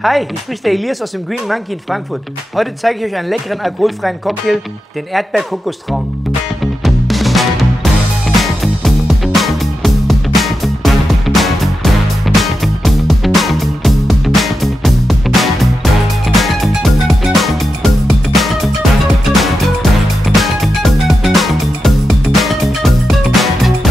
Hi, hier spricht der Elias aus dem Green Monkey in Frankfurt. Heute zeige ich euch einen leckeren alkoholfreien Cocktail, den Erdbeer-Kokostraum.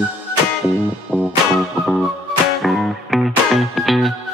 Thank you.